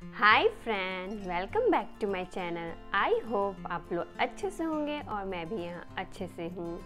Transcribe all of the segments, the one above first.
Hi friend welcome back to my channel I hope आप लोग अच्छे से होंगे और मैं भी यहाँ अच्छे से हूँ।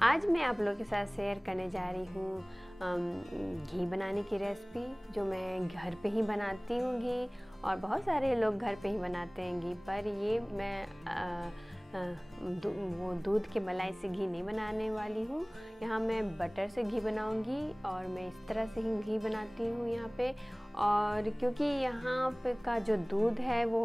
आज मैं आप लोगों के साथ शेयर करने जा रही हूँ घी बनाने की रेसिपी जो मैं घर पे ही बनाती हूँ घी और बहुत सारे लोग घर पे ही बनाते हैं घी पर ये मैं आ, वो दूध के मलाई से घी नहीं बनाने वाली हूँ। यहाँ मैं बटर से घी बनाऊँगी और मैं इस तरह से ही घी बनाती हूँ यहाँ पे। और क्योंकि यहाँ पे का जो दूध है, वो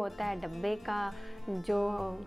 होता है डब्बे का, जो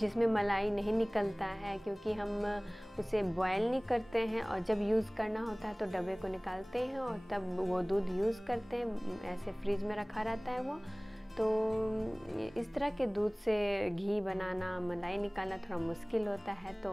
जिसमें मलाई नहीं निकलता है, क्योंकि हम उसे बॉयल नहीं करते हैं और जब यूज़ करना होता है तो डब्बे को निकालते हैं और तब वो दूध यूज़ करते हैं, ऐसे फ्रिज में रखा रहता है वो। तो इस तरह के दूध से घी बनाना, मलाई निकालना थोड़ा मुश्किल होता है। तो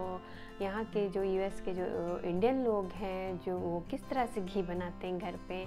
यहाँ के जो यूएस के जो इंडियन लोग हैं, जो वो किस तरह से घी बनाते हैं घर पे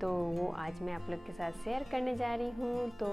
तो वो आज मैं आप लोग के साथ शेयर करने जा रही हूँ। तो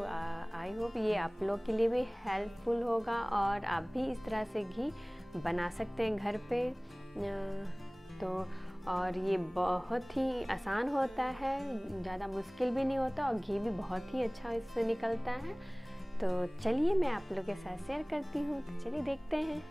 आई होप ये आप लोग के लिए भी हेल्पफुल होगा और आप भी इस तरह से घी बना सकते हैं घर पे। तो और ये बहुत ही आसान होता है, ज़्यादा मुश्किल भी नहीं होता और घी भी बहुत ही अच्छा इससे निकलता है। तो चलिए मैं आप लोग के साथ शेयर करती हूँ तो चलिए देखते हैं।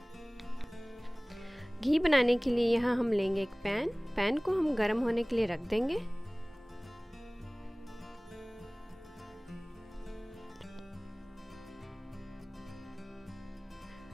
घी बनाने के लिए यहाँ हम लेंगे एक पैन पैन को हम गर्म होने के लिए रख देंगे।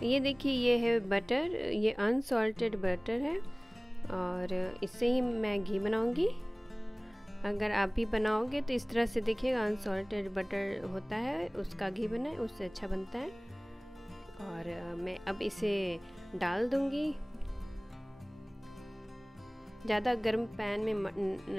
ये देखिए, ये है बटर ये अनसॉल्टेड बटर है। और इससे ही मैं घी बनाऊँगी। अगर आप भी बनाओगे तो इस तरह से देखिएगा अनसॉल्टेड बटर होता है, उसका घी बनाए उससे अच्छा बनता है। और मैं अब इसे डाल दूँगी। ज़्यादा गर्म पैन में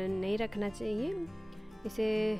नहीं रखना चाहिए। इसे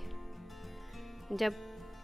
जब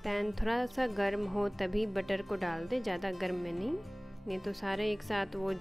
पैन थोड़ा सा गर्म हो तभी बटर को डाल दे, ज़्यादा गर्म में नहीं। नहीं तो सारे एक साथ वो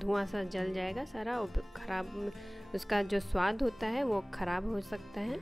धुआँ सा जल जाएगा सारा और ख़राब, उसका जो स्वाद होता है वो ख़राब हो सकता है।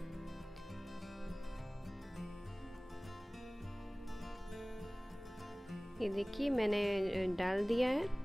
ये देखिए, मैंने डाल दिया है।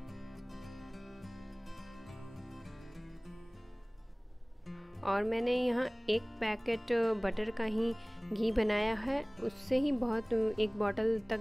और मैंने यहाँ एक पैकेट बटर का ही घी बनाया है। उससे ही बहुत एक बॉटल तक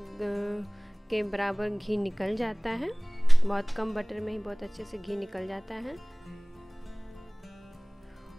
के बराबर घी निकल जाता है। बहुत कम बटर में ही बहुत अच्छे से घी निकल जाता है।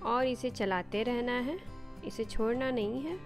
और इसे चलाते रहना है। इसे छोड़ना नहीं है।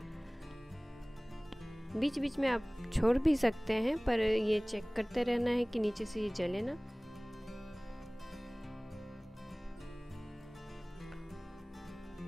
बीच बीच में आप छोड़ भी सकते हैं, पर ये चेक करते रहना है कि नीचे से ये जले ना।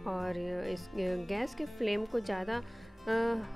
और इस गैस के फ्लेम को ज़्यादा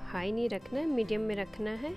हाई नहीं रखना है, मीडियम में रखना है।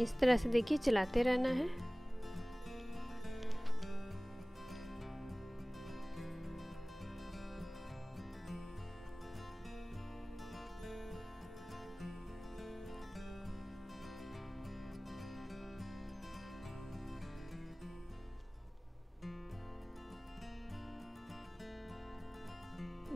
इस तरह से देखिए, चलाते रहना है।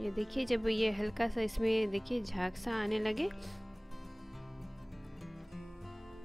ये देखिए, जब ये हल्का सा इसमें देखिए, झाग सा आने लगे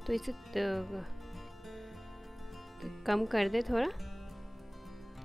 तो इसे तो, तो कम कर दे थोड़ा।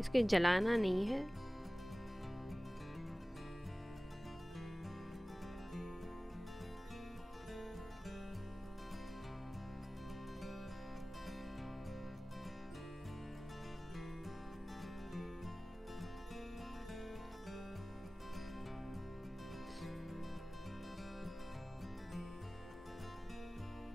इसके जलाना नहीं है।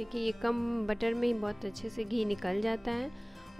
देखिए, ये कम बटर में ही बहुत अच्छे से घी निकल जाता है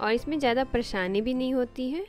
और इसमें ज़्यादा परेशानी भी नहीं होती है।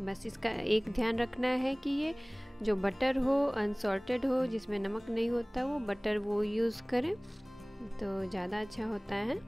बस इसका एक ध्यान रखना है कि ये जो बटर हो अनसॉल्टेड हो, जिसमें नमक नहीं होता, वो बटर वो यूज़ करें तो ज़्यादा अच्छा होता है।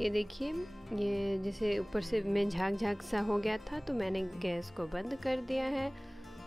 ये देखिए, ये जैसे ऊपर से मैं झाग झाग सा हो गया था तो मैंने गैस को बंद कर दिया है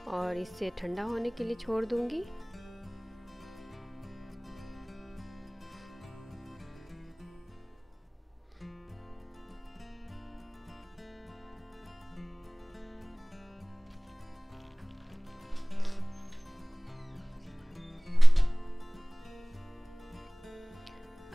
और इससे ठंडा होने के लिए छोड़ दूँगी।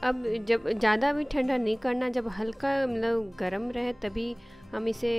अब जब ज़्यादा भी ठंडा नहीं करना, जब हल्का मतलब गर्म रहे, तभी हम इसे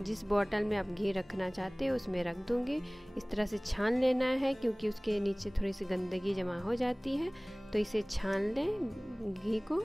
जिस बॉटल में आप घी रखना चाहते हैं, उसमें रख दूँगी। इस तरह से छान लेना है, क्योंकि उसके नीचे थोड़ी सी गंदगी जमा हो जाती है। तो इसे छान लें घी को।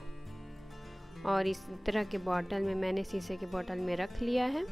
और इस तरह के बॉटल में, मैंने शीशे के बॉटल में रख लिया है।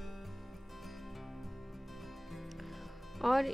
और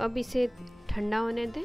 अब इसे ठंडा होने दें।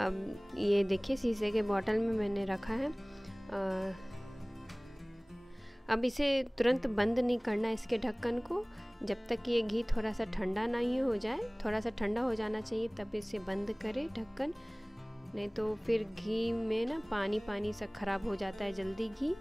अब ये देखिए शीशे के बॉटल में मैंने रखा है। आ, अब इसे तुरंत बंद नहीं करना इसके ढक्कन को। जब तक ये घी थोड़ा सा ठंडा नहीं हो जाए थोड़ा सा ठंडा हो जाना चाहिए तब इसे बंद करें ढक्कन। नहीं तो फिर घी में ना पानी पानी सा ख़राब हो जाता है जल्दी घी।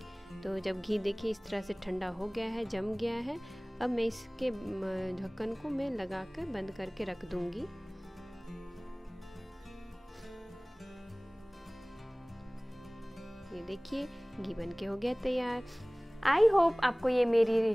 तो जब घी देखिए इस तरह से ठंडा हो गया है जम गया है अब मैं इसके ढक्कन को मैं लगा कर बंद करके रख दूँगी। ये देखिए, घी बन के हो गया तैयार। आई होप आपको ये मेरी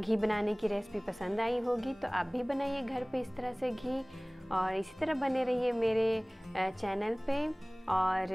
घी बनाने की रेसिपी पसंद आई होगी तो आप भी बनाइए घर पे इस तरह से घी। और इसी तरह बने रहिए मेरे चैनल पे। और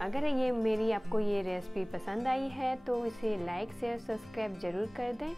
अगर ये मेरी, आपको ये रेसिपी पसंद आई है तो इसे लाइक शेयर सब्सक्राइब ज़रूर कर दें।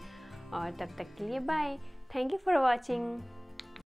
और तब तक के लिए bye thank you for watching